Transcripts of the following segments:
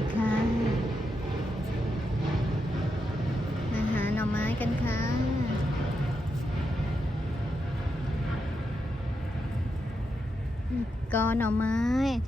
ดีค่ะมาหาหน่อไม้กันค่ะ กอหน่อไม้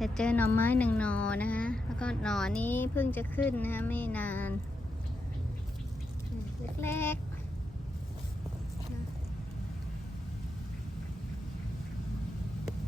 จะเจอหน่อไม้หนึ่งหน่อนะคะ แล้วก็หน่อนี้เพิ่งจะขึ้นนะคะ ไม่นาน เล็กๆ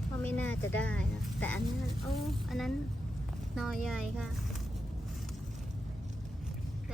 ก็ไม่น่าจะได้นะ แต่อันนั้น โอ้ อันนั้นหน่อใหญ่ค่ะ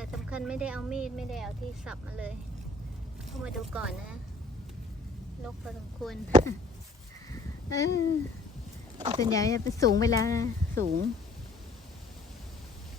แต่สำคัญไม่ได้เอามีดไม่ได้เอาที่สับมาเลยเข้ามาดูก่อนนะลกพอสมควรเออส่วนใหญ่จะเป็นสูงไปแล้วนะ สูง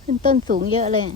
ขึ้นต้นสูงเยอะเลย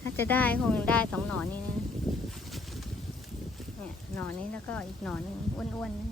ถ้าจะได้คงได้สองหนอนนี่นะเนี่ยหนอนนี้แล้วก็อีกหนอนหนึงอ้วนๆนะ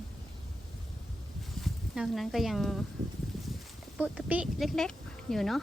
นอกนั้นก็ยังปุตะปิเล็ก ๆ อยู่เนาะ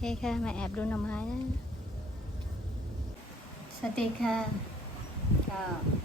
เคค่ะ มาแอบดูหน่อไม้นะ สวัสดีค่ะ ก็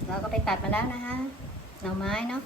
เราก็ไปตัดมาแล้วนะคะ หน่อไม้เนาะ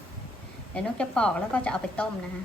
เดี๋ยวนกจะปอกแล้วก็จะเอาไปต้มนะคะ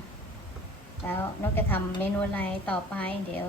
แล้วนกจะทำเมนูอะไรต่อไป เดี๋ยว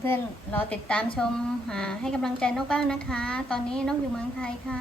เพื่อนๆรอติดตามชมหาให้กำลังใจนกบ้างนะคะ ตอนนี้นกอยู่เมืองไทยค่ะ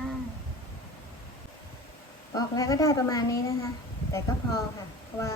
ปอกแล้วก็ได้ประมาณนี้นะคะ แต่ก็พอค่ะ เพราะว่า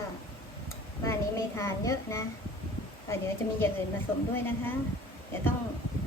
บ้านนี้ไม่ทานเยอะนะ เดี๋ยวจะมีอย่างอื่นผสมด้วยนะคะ เดี๋ยวต้อง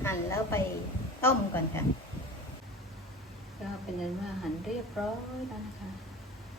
หั่นแล้วไปต้มก่อนค่ะก็เป็นนั้นว่าหั่นเรียบร้อยแล้วนะคะ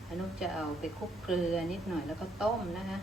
อนุกจะเอาไปคลุกเกลือนิดหน่อยแล้วก็ต้มนะคะ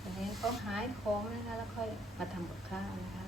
ตอนนี้เขาหายขมนะคะ แล้วค่อยมาทำกับข้าวนะคะ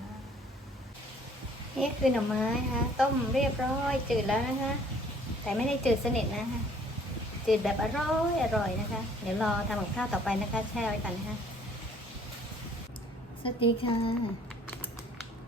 นี่คือหน่อไม้นะคะต้มเรียบร้อยจืดแล้วนะคะ แต่ไม่ได้จืดสนิทนะคะจืดแบบอร่อยอร่อยนะคะ เดี๋ยวรอทำกับข้าวต่อไปนะคะ แช่ไว้ก่อนนะคะ สวัสดีค่ะ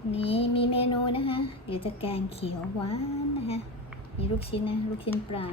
นนี้มีเมนูนะคะ เดี๋ยวจะแกงเขียวหวานนะคะ มีลูกชิ้นนะ ลูกชิ้นปลา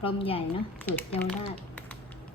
กลมใหญ่เนาะสูตรเยาวราช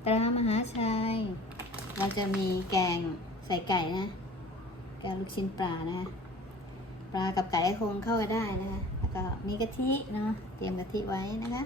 ตรามหาชัย เราจะมีแกงใส่ไก่นะ แกงลูกชิ้นปลานะคะ ปลากับไก่คงเข้ากันได้นะคะ แล้วก็มีกะทิเนาะ เตรียมกะทิไว้นะคะ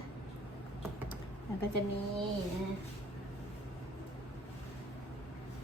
แล้วก็จะมีนะ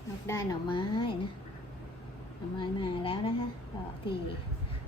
นกได้หน่อไม้นะ หน่อไม้มาแล้วนะคะก็ที่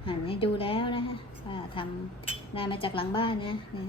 หั่นให้ดูแล้วนะคะว่าทำได้มาจากหลังบ้านนะนี่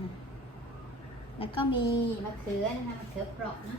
แล้วก็มีมะเขือนะคะมะเขือเปราะนะ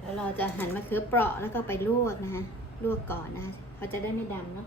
แล้วเราจะหั่นมะเขือเปราะแล้วก็ไปลวกนะคะลวกก่อนนะคะเขาจะได้ไม่ดำเนาะ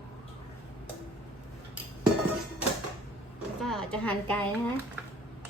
ก็จะหั่นไก่นะคะ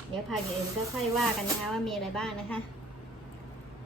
เดี๋ยวผักอื่นก็ค่อยว่ากันนะคะว่ามีอะไรบ้างนะคะ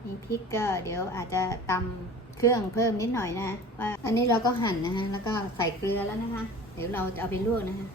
มีพริกก็เดี๋ยวอาจจะตำเครื่องเพิ่มนิดหน่อยนะคะว่าอันนี้เราก็หั่นนะคะแล้วก็ใส่เกลือแล้วนะคะ เดี๋ยวเราจะเอาไปลวกนะคะ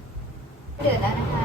เดือดแล้วนะคะ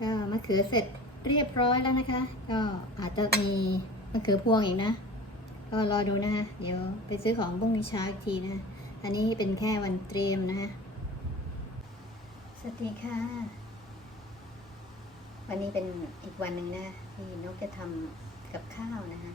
ก็มะเขือเสร็จเรียบร้อยแล้วนะคะ ก็อาจจะมีมะเขือพวงอีกนะ ก็รอดูนะคะเดี๋ยวไปซื้อของพรุ่งนี้เช้าอีกทีนะ อันนี้เป็นแค่วันเตรียมนะคะสวัสดีค่ะ วันนี้เป็นอีกวันหนึ่งนะที่นกจะทำกับข้าวนะคะ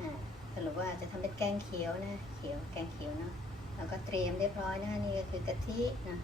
อ่าสรุปว่าจะทำเป็นแกงเขียวนะเขียวแกงเขียวเนาะแล้วก็เตรียมเรียบร้อยนะคะนี่ก็คือกะทินะ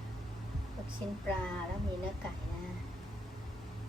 ลูกชิ้นปลาแล้วมีเนื้อไก่นะ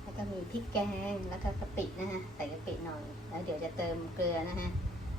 แล้วก็มีพริกแกงแล้วก็กะปินะฮะใส่กะปิหน่อยแล้วเดี๋ยวจะเติมเกลือนะฮะ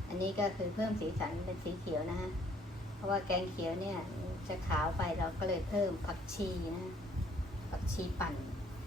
อันนี้ก็คือเพิ่มสีสันเป็นสีเขียวนะฮะเพราะว่าแกงเขียวเนี่ยจะขาวไปเราก็เลยเพิ่มผักชีนะผักชีปั่น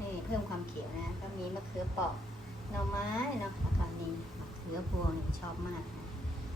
ให้เพิ่มความเขียวนะ ก็มีมะเขือเปราะหน่อไม้เนาะแล้วก็นี่มะเขือพวงชอบมากนะ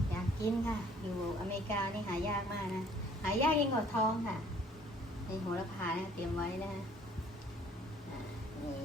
อยากกินค่ะ อยู่อเมริกานี่หายากมากนะ หายากยิ่งกว่าทองค่ะ ในโหระพาเนี่ยเตรียมไว้นะมี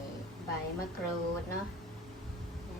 ใบมะกรูดเนาะ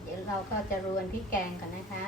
เดี๋ยวเราก็จะรวนพริกแกงก่อนนะคะ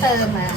เติมอะ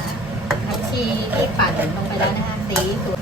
ผักชีที่ปั่นลงไปแล้วนะคะสีสวย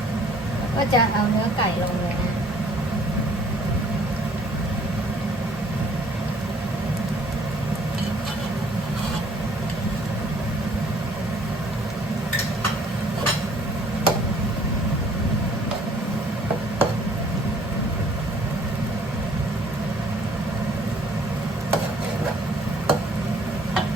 ก็จะเอาเนื้อไก่ลงเลยนะ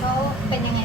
เขาเป็นยัง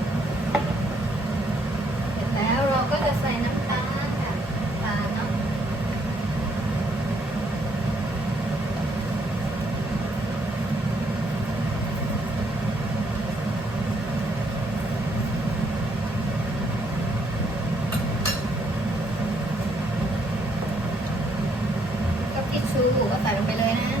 ลงไปเลยนะ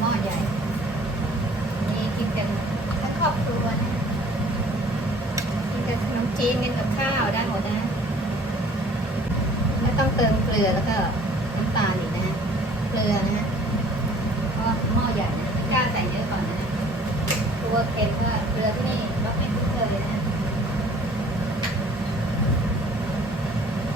หม้อใหญ่ นี่กินกันทั้งครอบครัวนะ กินกันขนมจีนกินกับข้าวได้หมดนะ ไม่ต้องเติมเกลือแล้วก็น้ำตาลอีกนะ เกลือนะ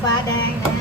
five dang.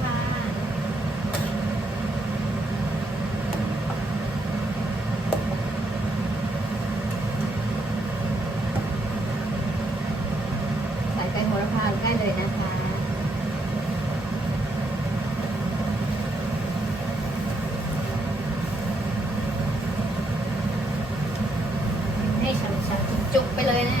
ยนะ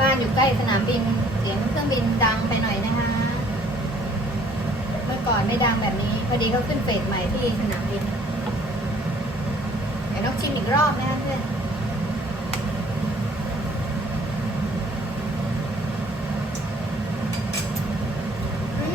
บ้านอยู่ใกล้สนามบิน เสียงเครื่องบินดังไปหน่อยนะคะ เมื่อก่อนไม่ดังแบบนี้ พอดีเขาขึ้นเฟสใหม่ที่สนามบิน ชิมอีกรอบนะคะเพื่อนอื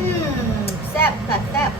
มแซ่บค่ะแซ่บ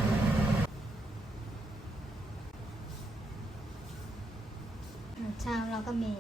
เช้าเราก็มี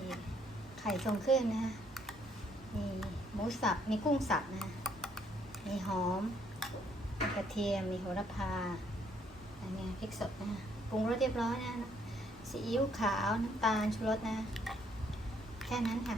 ไข่ทรงเครื่องนะคะมีหมูสับ มีกุ้งสับนะคะมีหอมมีกระเทียม มีโหระพาอันนี้ยพริกสดนะคะปรุงรสเรียบร้อยนะ ซีอิ๊วขาวน้ำตาลชูรสนะ แค่นั้นค่ะ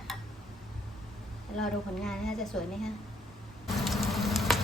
เดี๋ยวรอดูผลงานนะคะจะสวยไหมคะ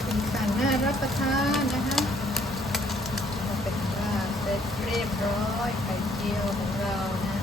สีสันน่ารับประทานนะคะก็เป็นว่าเสร็จเรียบร้อยไข่เจียวของเรานะ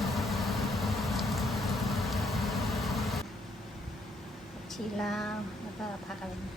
ชีลาวแล้วก็ผักอะไรนะ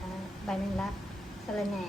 อ่าใบแมงลักสะระแหน่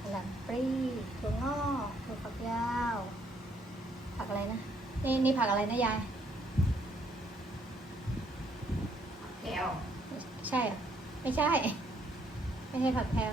กะหล่ำปลีถั่วงอกถั่วฝักยาว ผักอะไรนะ นี่นี่ผักอะไรนะยายแก้วใช่เหรอไม่ใช่ ไม่ใช่ผักแพรว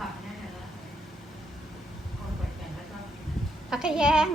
ผักนั่นแหละเอาไปแกงแล้วก็ผักขะแยง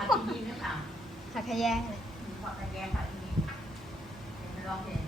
ผักที่นี่ไม่ต่างผักขะแยงเนี่ยผักกระแยงผักที่นี่ไม่ร้องเพลง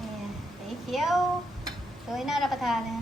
นี่สีเขียวสวยน่ารับประทานนะ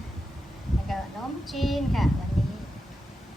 แล้วก็นมจีนค่ะวันนี้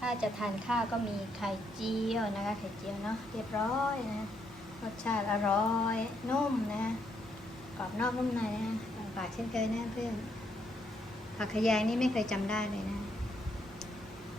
ถ้าจะทานข้าวก็มีไข่เจียวนะคะไข่เจียวเนาะเรียบร้อยนะรสชาติอร่อยนุ่มนะกรอบนอกนุ่มในนะฝากเช่นเคยนะเพื่อนผักขยางนี่ไม่เคยจำได้เลยนะ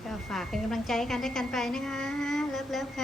ก็ฝากเป็นกำลังใจกันด้วยกันไปนะคะ เลิฟเลิฟค่ะ